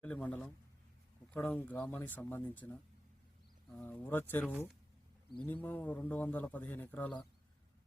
పెళ్ళి మండలం కుక్కడం గ్రామానికి సంబంధించిన ఊర చెరువు మినిమం రెండు వందల పదిహేను ఎకరాల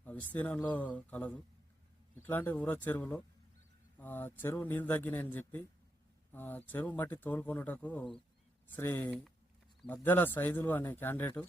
విస్తీర్ణంలో కలదు. ఇట్లాంటి ఊర చెరువులో చెరువు నీళ్ళు తగ్గినాయని చెప్పి చెరువు మట్టి తోలుకొనుటకు శ్రీ మధ్యల సైదులు అనే క్యాండిడేటు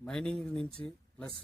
మైనింగ్ నుంచి ప్లస్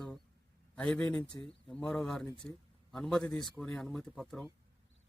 ఐబీ నుంచి ఎంఆర్ఓ గారి నుంచి అనుమతి తీసుకొని అనుమతి పత్రం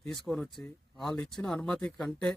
తీసుకొని వచ్చి వాళ్ళు ఇచ్చిన అనుమతి కంటే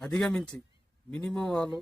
అధిగమించి మినిమం వాళ్ళు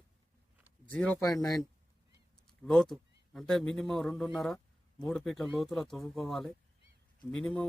జీరో పాయింట్ నైన్ లోతు అంటే మినిమం రెండున్నర మూడు ఫీట్ల లోతులో తవ్వుకోవాలి. మినిమం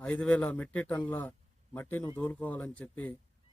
ఐదు వేల మెట్రిక్ టన్నుల మట్టిని దోలుకోవాలని చెప్పి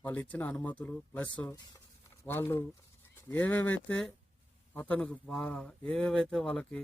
వాళ్ళు ఇచ్చిన అనుమతులు. ప్లస్ వాళ్ళు ఏవేవైతే అతనికి ఏవేవైతే వాళ్ళకి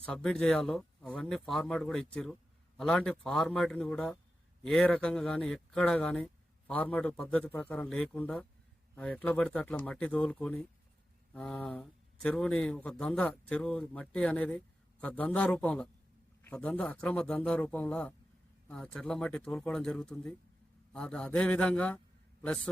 సబ్మిట్ చేయాలో అవన్నీ ఫార్మాట్ కూడా ఇచ్చారు. అలాంటి ఫార్మాట్ని కూడా ఏ రకంగా కానీ ఎక్కడ కానీ ఫార్మాట్ పద్ధతి ప్రకారం లేకుండా ఎట్లా పడితే అట్లా మట్టి తోలుకొని చెరువుని ఒక దంద చెరువు మట్టి అనేది ఒక దందా రూపంలో ఒక దంద అక్రమ దందా రూపంలో చెట్ల మట్టి తోలుకోవడం జరుగుతుంది. అది అదేవిధంగా ప్లస్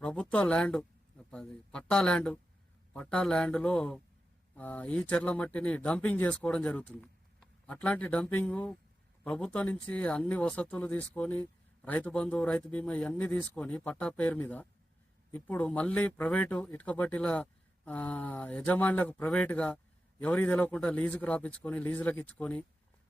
ప్రభుత్వ ల్యాండ్ అది పట్టా ల్యాండ్ పట్టా ల్యాండ్లో ఈ చెట్ల మట్టిని డంపింగ్ చేసుకోవడం జరుగుతుంది. అట్లాంటి డంపింగ్ ప్రభుత్వం నుంచి అన్ని వసతులు తీసుకొని రైతు బంధు రైతు బీమా ఇవన్నీ తీసుకొని పట్టా పేరు మీద ఇప్పుడు మళ్ళీ ప్రైవేటు ఇటుకబట్టిల యజమానులకు ప్రైవేటుగా ఎవరికి తెలియకుండా లీజుకు రాపించుకొని లీజులకు ఇచ్చుకొని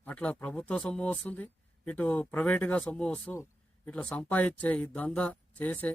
అట్లా ప్రభుత్వ సొమ్ము వస్తుంది. ఇటు ప్రైవేటుగా సొమ్ము వస్తూ ఇట్లా సంపాదించే ఈ దందా చేసే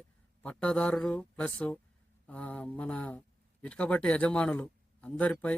పట్టాదారులు ప్లస్ మన ఇటుకబట్టి యజమానులు అందరిపై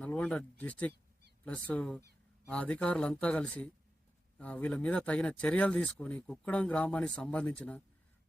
నల్గొండ డిస్టిక్ ప్లస్ ఆ అధికారులంతా కలిసి వీళ్ళ మీద తగిన చర్యలు తీసుకొని కుక్కడం గ్రామానికి సంబంధించిన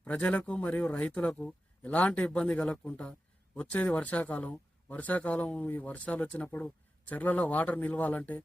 ప్రజలకు మరియు రైతులకు ఎలాంటి ఇబ్బంది కలగకుండా వచ్చేది వర్షాకాలం. వర్షాకాలం ఈ వర్షాలు వచ్చినప్పుడు చెర్లలో వాటర్ నిలవాలంటే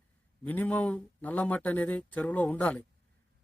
మినిమం నల్లమట్టి అనేది చెరువులో ఉండాలి.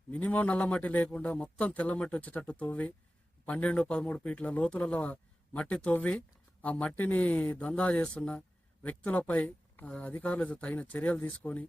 మినిమం నల్లమట్టి లేకుండా మొత్తం తెల్లమట్టి వచ్చేటట్టు తవ్వి పన్నెండు పదమూడు ఫీట్ల లోతులలో మట్టి తవ్వి ఆ మట్టిని దందా చేస్తున్న వ్యక్తులపై అధికారులతో అధికారులు తగిన చర్యలు తీసుకొని